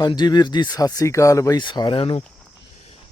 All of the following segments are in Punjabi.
ਹਾਂਜੀ ਵੀਰ ਜੀ, ਸਤਿ ਸ੍ਰੀ ਅਕਾਲ ਬਾਈ ਸਾਰਿਆਂ ਨੂੰ।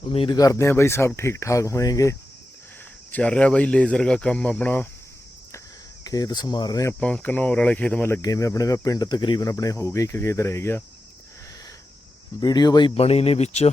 ਉਮੀਦ ਕਰਦੇ ਆਂ ਬਾਈ ਸਭ ਠੀਕ ਠਾਕ ਹੋਏਗੇ। ਚੱਲ ਰਿਹਾ ਬਾਈ ਲੇਜ਼ਰ ਦਾ ਕੰਮ ਆਪਣਾ। ਖੇਤ ਸਮਾਰ ਰਹੇ ਆਪਾਂ। ਘਨੌਰ ਵਾਲੇ ਖੇਤ ਮੈਂ ਲੱਗੇ ਮੈਂ ਆਪਣੇ ਪਿੰਡ ਤਕਰੀਬਨ ਆਪਣੇ ਹੋ ਗਏ, ਇੱਕ ਖੇਤ ਰਹਿ ਗਿਆ। ਵੀਡੀਓ ਬਾਈ ਬਣੀ ਨੇ ਵਿੱਚ।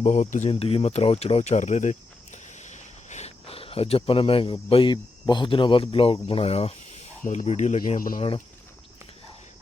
ਬਹੁਤ ਜ਼ਿੰਦਗੀ ਮਤਰਾਓ ਚੜਾਓ ਚੱਲ ਰਹੇ ਤੇ। ਅੱਜ ਆਪਾਂ ਨੇ ਮੈਂ ਬਾਈ ਬਹੁਤ ਦਿਨਾਂ ਬਾਅਦ ਬਲੌਗ ਬਣਾਇਆ। ਮਤਲਬ ਵੀਡੀਓ ਲੱਗੇ ਆ ਬਣਾਉਣ।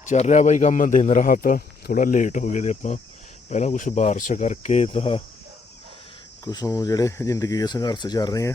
ਚੱਲ ਰਿਹਾ ਬਾਈ ਕੰਮ, ਦਿਨ ਰਾਤ ਥੋੜਾ ਲੇਟ ਹੋ ਗਏ ਦੇ ਆਪਾਂ ਪਹਿਲਾਂ ਕੁਝ ਬਾਰਿਸ਼ ਕਰਕੇ ਤਾਂ ਕੁਛ ਜਿਹੜੇ ਜ਼ਿੰਦਗੀ ਦੇ ਸੰਘਰਸ਼ ਚੱਲ ਰਹੇ ਆ।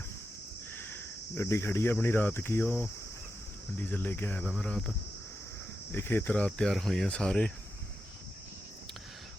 ਗੱਡੀ ਖੜੀ ਆ ਆਪਣੀ ਰਾਤ ਕੀ ਉਹ ਡੀਜ਼ਲ ਲੈ ਕੇ ਆਇਆ ਤਾਂ ਮੈਂ ਰਾਤ। ਇਹ ਖੇਤ ਰਾਤ ਤਿਆਰ ਹੋਏ ਆ ਸਾਰੇ।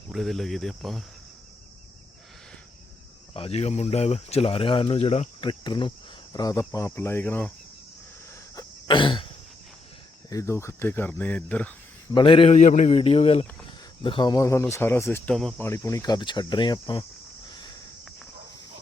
ਉਰੇ ਦੇ ਲੱਗੇ ਤੇ ਆਪਾਂ। ਆ ਜਾਏਗਾ ਮੁੰਡਾ ਚਲਾ ਰਿਹਾ ਇਹਨੂੰ ਜਿਹੜਾ ਟਰੈਕਟਰ ਨੂੰ। ਰਾਤ ਆਪਾਂ ਆਪ ਲਾਏ ਕਰਾਂ। ਇਹ ਦੋ ਖੱਤੇ ਕਰਦੇ ਆ ਇੱਧਰ। ਬਣੇ ਰਹੋ ਜੀ ਆਪਣੀ ਵੀਡੀਓ ਗੱਲ ਦਿਖਾਵਾਂ ਤੁਹਾਨੂੰ ਸਾਰਾ ਸਿਸਟਮ ਪਾਣੀ ਪੂਣੀ ਕਦ ਛੱਡ ਰਹੇ ਆਪਾਂ।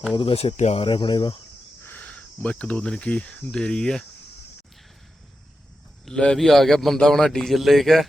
ਬਹੁਤ ਵੈਸੇ ਤਿਆਰ ਹੈ ਆਪਣੇ ਵਾ ਬਸ ਇੱਕ ਦੋ ਦਿਨ ਕੀ ਦੇਰੀ ਹੈ। ਲੈ ਵੀ ਆ ਗਿਆ ਬੰਦਾ ਬਣਾ ਡੀਜ਼ਲ ਲੈ ਕੇ।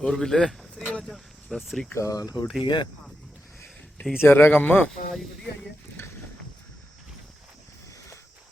ਹੋਰ ਵੀਲੇ ਸਤਿ ਸ੍ਰੀ ਅਕਾਲ। ਹੋ ਠੀਕ ਹੈ? ਠੀਕ ਚੱਲ ਰਿਹਾ ਕੰਮ?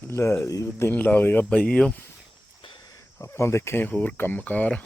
ਲੈ ਵੀ ਦਿਨ ਲਾਵੇਗਾ ਬਈ ਉਹ। ਆਪਾਂ ਦੇਖੇ ਹੋਰ ਕੰਮਕਾਰ।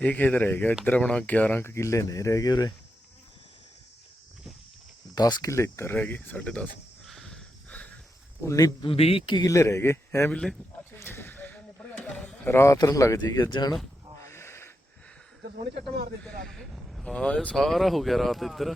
ਇਹ ਖੇਤ ਰਹਿ ਗਿਆ? ਇੱਧਰ ਆਪਣਾ 11 ਕਿੱਲੇ ਨੇ ਰਹਿ ਗਏ ਉਰੇ। 10 ਕਿੱਲੇ ਇੱਧਰ ਰਹਿ ਗਏ 10.5 19 20 21 ਕਿੱਲੇ ਰਹਿ ਗਏ ਐ ਬਿੱਲੇ? ਰਾਤ ਨੂੰ ਲੱਗ ਜੇਗੀ ਅੱਜ, ਹਨਾ? ਹਾਂ, ਇਹ ਸਾਰਾ ਹੋ ਗਿਆ ਰਾਤ ਇੱਧਰ।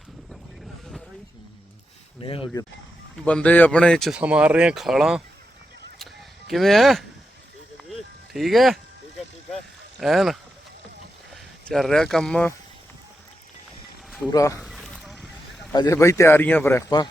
ਨਹੀਂ ਹੋ ਗਿਆ। ਬੰਦੇ ਆਪਣੇ ਚ ਸਮਾਰ ਰਹੇ ਆ ਖਾਲਾਂ। ਕਿਵੇਂ ਐ? ਠੀਕ ਹੈ ਠੀਕ ਹੈ ਠੀਕ ਹੈ ਐਨ? ਚੱਲ ਰਿਹਾ ਕੰਮ। ਪੂਰਾ। ਅਜੇ ਬਈ ਤਿਆਰੀਆਂ ਪਰ ਆਪਾਂ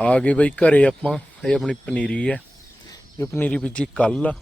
ਆ ਗਏ ਬਈ ਘਰੇ ਆਪਾਂ। ਇਹ ਆਪਣੀ ਪਨੀਰੀ ਹੈ। ਇਹ ਪਨੀਰੀ ਬੀਜੀ ਕੱਲ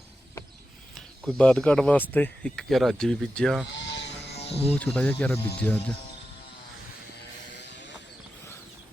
ਕੋਈ ਬਾਦ ਘੜ ਵਾਸਤੇ ਇੱਕ ਕਿਆਰਾ ਅੱਜ ਵੀ ਬੀਜਿਆ। ਉਹ ਛੋਟਾ ਜਿਹਾ ਕਿਆਰਾ ਬੀਜਿਆ ਅੱਜ।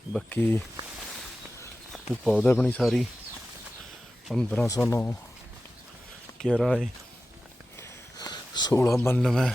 ਬਾਕੀ ਤੇ ਪੌਦਾ ਆਪਣੀ ਸਾਰੀ। 1509 ਕਿਆਰਾ ਹੈ 1692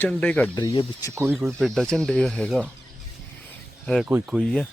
ਝੰਡੇ ਕੱਢ ਰਹੀ ਹੈ ਵਿੱਚ, ਕੋਈ ਕੋਈ ਪੇਡਾ ਝੰਡੇ ਹੈਗਾ। ਹੈ ਕੋਈ ਕੋਈ ਹੈ।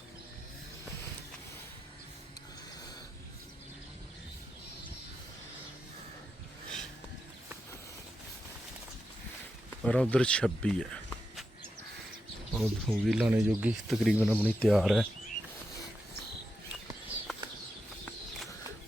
ਪਰ ਉਧਰ 26 ਹੈ। ਉਹ ਹੋ ਗਈ ਲਾਣੇ ਜੋਗੀ ਤਕਰੀਬਨ ਆਪਣੀ ਤਿਆਰ ਹੈ।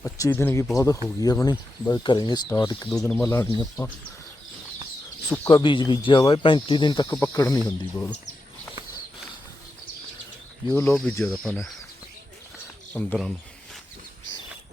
25 ਦਿਨ ਕੀ ਬਹੁਤ ਹੋ ਗਈ ਆਪਣੀ, ਬਸ ਕਰਾਂਗੇ ਸਟਾਰਟ ਇੱਕ ਦੋ ਦਿਨ ਮਾ ਲਾਣੀ ਆਪਾਂ। ਸੁੱਕਾ ਬੀਜ ਬੀਜਿਆ ਵਾ, ਇਹ 35 ਦਿਨ ਤੱਕ ਪੱਕੜ ਨਹੀਂ ਹੁੰਦੀ ਬਹੁਤ। ਇਹ ਲੋ ਬੀਜਿਆ ਦਾ ਆਪਾਂ ਨੇ 15 ਨੂੰ।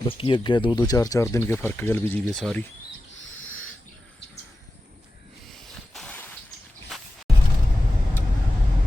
ਬਾਕੀ ਅੱਗੇ ਦੋ ਦੋ, ਚਾਰ ਚਾਰ ਦਿਨ ਕੇ ਫ਼ਰਕ ਗੱਲ ਬੀਜੀ ਗਈ ਸਾਰੀ।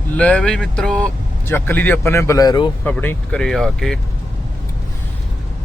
ਲੈ ਵੀ ਮਿੱਤਰੋ, ਚੱਕ ਲਈ ਦੀ ਆਪਾਂ ਨੇ ਬਲੈਰੋ ਆਪਣੀ, ਘਰੇ ਆ ਕੇ।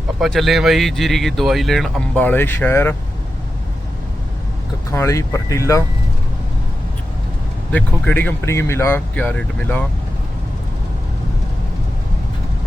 ਆਪਾਂ ਚੱਲੇ ਬਈ ਜੀਰੀ ਦੀ ਦਵਾਈ ਲੈਣ ਅੰਬਾਲੇ ਸ਼ਹਿਰ। ਕੱਖਾਂ ਵਾਲੀ ਪਰਟੀਲਾ। ਦੇਖੋ ਕਿਹੜੀ ਕੰਪਨੀ ਦੀ ਮਿਲਾ, ਕਿਆ ਰੇਟ ਮਿਲਾ।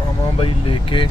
ਆਵਾਂ ਬਈ ਲੈ ਕੇ।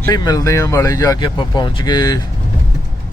ਜੀ ਮਿਲਦੇ ਆ ਵਾਲੇ ਜਾ ਕੇ, ਆਪਾਂ ਪਹੁੰਚ ਗਏ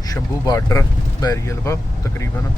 ਸ਼ੰਭੂ ਬਾਰਡਰ, ਬੈਰੀਅਲ ਵਾ, ਤਕਰੀਬਨ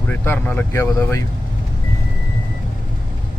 ਪੂਰੇ ਧਰਨਾ ਲੱਗਿਆ ਵਦਾ ਬਾਈ।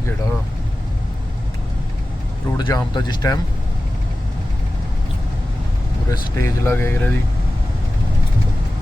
ਜਿਹੜਾ ਰੋਡ ਜਾਮ ਤਾਂ ਜਿਸ ਟਾਈਮ ਪੂਰੇ ਸਟੇਜ ਲਾਗੇ ਗਰੇ ਦੀ।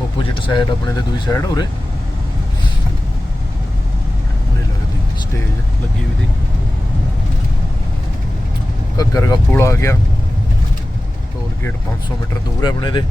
ਆਪੋਜ਼ਿਟ ਸਾਈਡ ਆਪਣੇ ਤੇ ਦੂਜੀ ਸਾਈਡ ਉਰੇ। ਉਰੇ ਲੱਗਦੀ ਸਟੇਜ ਲੱਗੀ ਵੀ ਦੀ। ਘੱਗਰ ਦਾ ਪੁਲ ਆ ਗਿਆ। ਟੋਲ ਗੇਟ 500 ਮੀਟਰ ਦੂਰ ਹੈ ਆਪਣੇ ਦੇ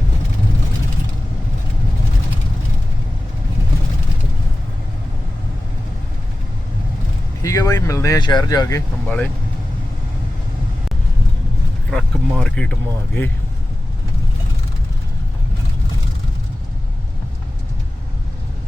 ਠੀਕ ਹੈ ਬਾਈ, ਮਿਲਦੇ ਆ ਸ਼ਹਿਰ ਜਾ ਕੇ ਅੰਬਾਲੇ। ਟਰੱਕ ਮਾਰਕੀਟ ਮਾ ਆ ਗਏ।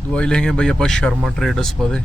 ਦਵਾਈ ਲੈਂਗੇ ਬਈ ਆਪਾਂ ਸ਼ਰਮਾ ਟ੍ਰੇਡਰਸ ਪਦੇ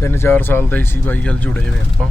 ਤਿੰਨ ਚਾਰ ਸਾਲ ਦਾ ਹੀ ਸੀ ਬਾਈ ਗੱਲ ਜੁੜੇ ਹੋਏ ਆਪਾਂ।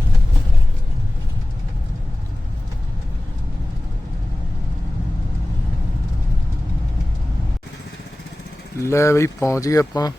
ਲੈ ਬਈ, ਪਹੁੰਚ ਗਏ ਆਪਾਂ।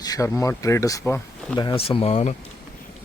ਸ਼ਰਮਾ ਟ੍ਰੇਡਰਸ ਪਾ, ਲੈ ਸਮਾਨ।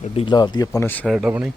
ਗੱਡੀ ਲਾਤੀ ਆਪਾਂ ਨੇ ਸਾਈਡ ਆਪਣੀ।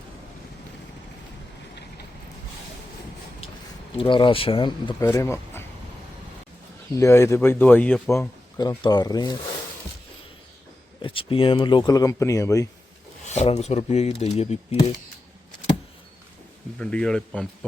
ਪੂਰਾ ਰਸ਼ ਹੈ, ਦੁਪਹਿਰੇ ਮਾ ਲਿਆਏ ਤੇ ਬਾਈ ਦਵਾਈ ਆਪਾਂ ਘਰਾਂ ਤਾਰ ਰਹੇ ਆ ਐਚਪੀਐਮ ਲੋਕਲ ਕੰਪਨੀ ਹੈ ਬਾਈ। 1800 ਰੁਪਏ ਦੀ ਦਈਏ ਪੀਪੀਏ ਡੰਡੀ ਵਾਲੇ ਪੰਪ।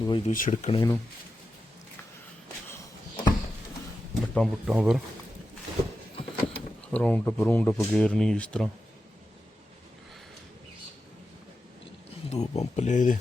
ਦਵਾਈ ਦੂਈ ਛਿੜਕਣੇ ਨੂੰ ਬੱਟਾਂ ਬੁੱਟਾਂ ਪਰ। ਰੌਂਡ ਅਪ ਰੌਂਡ ਅਪ ਗੇਰਨੀ ਇਸ ਤਰ੍ਹਾਂ। ਦੋ ਪੰਪ ਲਿਆਏ ਦੇ।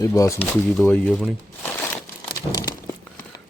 ਇਹ ਬਾਸਮਤੀ ਦੀ ਦਵਾਈ ਹੈ ਆਪਣੀ।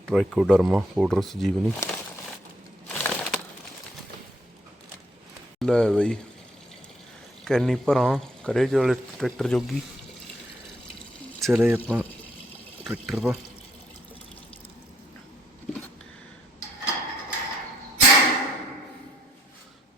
ਟ੍ਰਾਈਕੋਡਰਮਾ ਪਾਊਡਰ ਸਜੀਵਨੀ ਲੈ ਬਈ ਕੈਨੀ ਭਰਾਂ ਕਰੇ ਚਲੇ ਟਰੈਕਟਰ ਜੋਗੀ। ਚਲੇ ਆਪਾਂ ਟਰੈਕਟਰ ਪਾ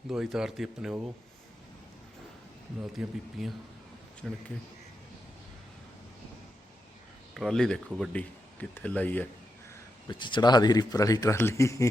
ਦਵਾਈ ਤਾਰਤੀ ਆਪਣੇ ਉਹ। ਲਾਤੀਆਂ ਪੀਪੀਆਂ ਚਣ ਕੇ ਟਰਾਲੀ ਦੇਖੋ ਵੱਡੀ। ਕਿੱਥੇ ਲਾਈ ਹੈ ਵਿੱਚ ਚੜਾ ਦੀ ਰੀਪਰ ਵਾਲੀ ਟਰਾਲੀ।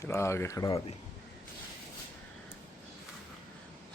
ਚੜਾ ਕੇ ਖੜਾ ਦੀ।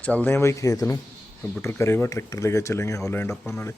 ਚੱਲਦੇ ਆਂ ਬਾਈ ਖੇਤ ਨੂੰ। ਕੰਪਿਊਟਰ ਕਰੇ ਵਾ, ਟਰੈਕਟਰ ਲੈ ਕੇ ਚੱਲਾਂਗੇ ਹਾਲੈਂਡ ਆਪਾਂ ਨਾਲੇ।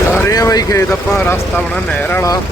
ਜਾ ਰਹੇ ਆਂ ਬਾਈ ਖੇਤ ਆਪਾਂ, ਰਸਤਾ ਬਣਾ ਨਹਿਰ ਵਾਲਾ।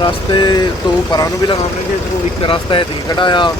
ਰਸਤੇ ਤੋਂ ਪਰਾਂ ਨੂੰ ਵੀ ਲਗਾਵਾਂਗੇ, ਇੱਕ ਰਸਤਾ ਹੈ ਤੀ ਕਢਾਇਆ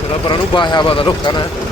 ਜਿਹੜਾ ਪਰਾਂ ਨੂੰ ਬਾਹਿਆ ਵਾ ਲੋਕਾਂ ਨੇ।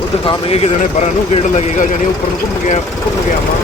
ਉਹ ਦਿਖਾਵਾਂਗੇ ਕਿ ਜਣੇ ਪਰਾਂ ਨੂੰ ਗੇੜ ਲੱਗੇਗਾ ਜਾਨੀ ਉੱਪਰ ਨੂੰ ਘੁੰਮ ਗਿਆ ਘੁੰਮ ਗਿਆ ਮਾਂ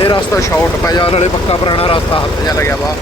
ਇਹ ਰਸਤਾ ਸ਼ਾਰਟ ਪੈ ਜਾ, ਨਾਲੇ ਪੱਕਾ ਪੁਰਾਣਾ ਰਸਤਾ ਹੱਥ ਜਾ ਲੱਗਿਆ ਵਾ।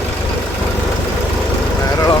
ਨਹਿਰ ਵਾਲਾ।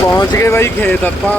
ਪਹੁੰਚ ਗਏ ਬਾਈ ਖੇਤ ਆਪਾਂ।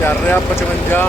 ਚੱਲ ਰਿਹਾ 55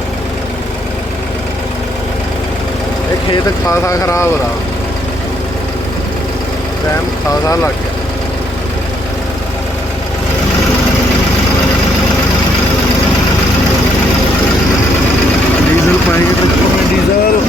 ਇਹ ਖੇਤ ਖਾਸਾ ਖਰਾਬ ਹੋ ਰਹਾ ਟਾਈਮ ਆ ਲੱਗ ਗਿਆ। ਡੀਜ਼ਲ ਪਾਏਗੇ ਤੇ ਕੋਈ ਡੀਜ਼ਲ?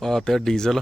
ਪਾਤੇ ਡੀਜ਼ਲ।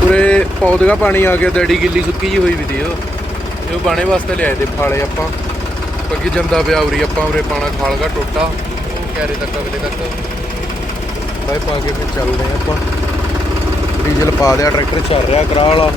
ਪੂਰੇ ਪੌਦਗਾ ਪਾਣੀ ਆ ਗਿਆ ਡੈਡੀ ਗਿੱਲੀ ਸੁੱਕੀ ਜੀ ਹੋਈ ਵੀ ਦੀ ਉਹ ਇਹ ਬਾਣੇ ਵਾਸਤੇ ਲਿਆਏ ਦੇ ਫਾਲੇ ਆਪਾਂ। ਪੱਕੀ ਜਾਂਦਾ ਪਿਆ ਉਰੀ, ਆਪਾਂ ਉਰੇ ਪਾਣਾ ਖਾਲਗਾ ਟੋਟਾ। ਉਹ ਕੈਰੇ ਤੱਕ ਅਗਲੇ ਤੱਕ। ਬਾਈ ਪਾ ਕੇ ਫਿਰ ਚੱਲਦੇ ਹਾਂ ਆਪਾਂ। ਡੀਜ਼ਲ ਪਾ ਦਿਆ ਟਰੈਕਟਰ ਚੱਲ ਰਿਹਾ ਕਰਾ ਵਾਲਾ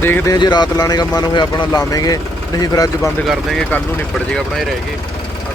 ਦੇਖਦੇ ਹਾਂ ਜੇ ਰਾਤ ਲਾਣੇ ਦਾ ਮਨ ਹੋਇਆ ਆਪਣਾ ਲਾਵਾਂਗੇ। ਨਹੀਂ ਫਿਰ ਅੱਜ ਬੰਦ ਕਰ ਦੇਗੇ ਕੱਲ ਨੂੰ ਨਿਪਟ ਜੇਗਾ ਆਪਣਾ ਇਹ ਰਹਿ ਗਏ।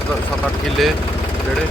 7-8 ਕਿੱਲੇ ਜਿਹੜੇ।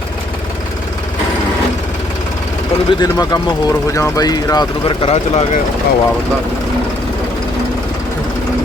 ਚਲੋ ਵੀ ਦਿਨ ਮਾ ਕੰਮ ਹੋਰ ਹੋ ਜਾ ਬਾਈ, ਰਾਤ ਨੂੰ ਫਿਰ ਕਰਾ ਚਲਾ ਕੇ ਹਵਾ ਬੰਦਾ।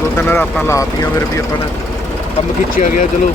ਦੋ ਤਿੰਨ ਰਾਤਾਂ ਲਾਤੀਆਂ ਫਿਰ ਵੀ ਆਪਾਂ ਨੇ ਕੰਮ ਖਿੱਚਿਆ ਗਿਆ, ਚਲੋ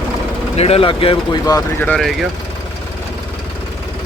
ਜਿਹੜਾ ਲੱਗ ਗਿਆ ਕੋਈ ਬਾਤ ਨਹੀਂ ਜਿਹੜਾ ਰਹਿ ਗਿਆ।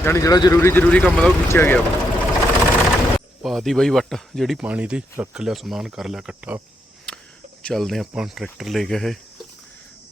ਯਾਨੀ ਜਿਹੜਾ ਜ਼ਰੂਰੀ ਜ਼ਰੂਰੀ ਕੰਮ ਦਾ ਉਹ ਖਿੱਚਿਆ ਗਿਆ ਵਾ। ਪਾਦੀ ਬਾਈ ਵੱਟ, ਜਿਹੜੀ ਪਾਣੀ ਦੀ, ਰੱਖ ਲਿਆ ਸਮਾਨ, ਕਰ ਲਿਆ ਇਕੱਠਾ। ਚੱਲਦੇ ਆਪਾਂ ਟਰੈਕਟਰ ਲੈ ਕੇ ਇਹ।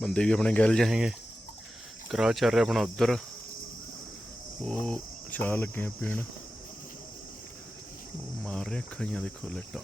ਬੰਦੇ ਵੀ ਆਪਣੇ ਗੈਲ ਜਾਣਗੇ ਕਰਾ ਚੱਲ ਰਿਹਾ ਆਪਣਾ ਉਧਰ। ਉਹ ਚਾਹ ਲੱਗੇ ਪੀਣ। ਉਹ ਮਾਰ ਰਿਹਾ ਖਾਈਆਂ ਦੇਖੋ ਲੱਟਾਂ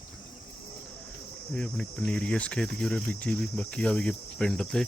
ਇਹ ਆਪਣੀ ਪਨੀਰੀ ਖੇਤ ਕੀ ਉਰੇ ਬੀਜੀ ਵੀ ਬਾਕੀ ਆ ਵੀ ਪਿੰਡ ਤੇ।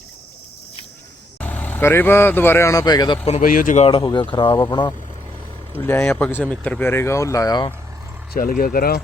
ਕਰੇ ਵਾ ਦੁਬਾਰੇ ਆਣਾ ਪੈ ਗਿਆ ਤਾਂ ਆਪਾਂ ਨੂੰ ਬਈ, ਉਹ ਜਗਾੜ ਹੋ ਗਿਆ ਖਰਾਬ ਆਪਣਾ। ਲਿਆਏ ਆਪਾਂ ਕਿਸੇ ਮਿੱਤਰ ਪਿਆਰੇਗਾ ਉਹ ਲਾਇਆ। ਚੱਲ ਗਿਆ ਕਰਾਂ।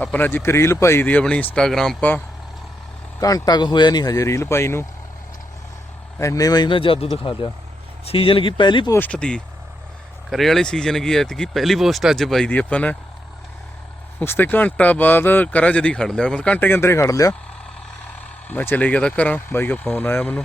ਆਪਣਾ ਅੱਜ ਰੀਲ ਪਾਈ ਦੀ ਆਪਣੀ ਇੰਸਟਾਗ੍ਰਾਮ ਪਾ। ਘੰਟਾ ਕੁ ਹੋਇਆ ਨਹੀਂ ਹਜੇ ਰੀਲ ਪਾਈ ਨੂੰ। ਐਨੇ ਮੈਂ ਨਾ ਜਾਦੂ ਦਿਖਾ ਦਿਆ। ਸੀਜ਼ਨ ਕੀ ਪਹਿਲੀ ਪੋਸਟ ਤੀ। ਕਰੇ ਵਾਲੇ ਸੀਜ਼ਨ ਕੀ ਐਤਕੀ ਪਹਿਲੀ ਪੋਸਟ ਅੱਜ ਪਾਈ ਦੀ ਆਪਾਂ ਨੇ। ਉਸ ਤੇ ਘੰਟਾ ਬਾਅਦ ਕਰਾ ਜਦੀ ਖੜ ਲਿਆ, ਮਤਲਬ ਘੰਟੇ ਦੇ ਅੰਦਰ ਹੀ ਖੜ ਲਿਆ। ਮੈਂ ਚਲੇ ਗਿਆ ਤਾਂ ਘਰਾਂ, ਬਾਈ ਦਾ ਫੋਨ ਆਇਆ ਮੈਨੂੰ।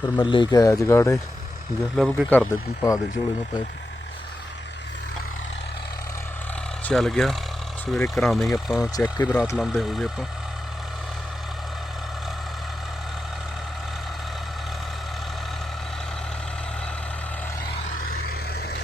ਫਿਰ ਮੈਂ ਲੈ ਕੇ ਆਇਆ ਜਗਾੜੇ। ਗਿਆ ਲੱਭ ਕੇ ਕਰ ਦੇ ਪਾ ਦੇ ਝੋਲੇ ਨੂੰ ਪੈ ਚੱਲ ਗਿਆ। ਸਵੇਰੇ ਕਰਾਵਾਂਗੇ ਆਪਾਂ ਚੈੱਕ ਕੇ ਬਰਾਤ ਲਾਉਂਦੇ ਹੋਗੇ ਆਪਾਂ।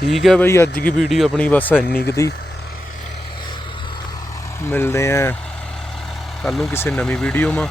ਠੀਕ ਹੈ ਬਈ, ਅੱਜ ਦੀ ਵੀਡੀਓ ਆਪਣੀ ਬਸ ਇੰਨੀ ਕੁ ਦੀ। ਮਿਲਦੇ ਆਂ। ਕੱਲ ਨੂੰ ਕਿਸੇ ਨਵੀਂ ਵੀਡੀਓ ਮਾ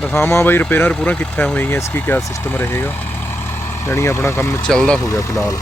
ਦਿਖਾਵਾਂ ਬਈ ਰਿਪੇਅਰ ਪੂਰਾ ਕਿੱਥੇ ਹੋਈਆਂ, ਇਸ ਕੀ ਕਿਆ ਸਿਸਟਮ ਰਹੇਗਾ। ਜਾਣੀ ਆਪਣਾ ਕੰਮ ਚੱਲਦਾ ਹੋ ਗਿਆ ਫਿਲਹਾਲ।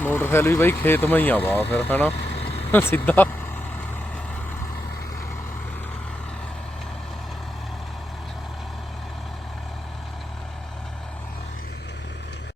ਮੋਟਰਸਾਈਕਲ ਵੀ ਬਾਈ ਖੇਤ ਮੈਂ ਹੀ ਆਵਾ ਫਿਰ, ਹਨਾ? ਸਿੱਧਾ।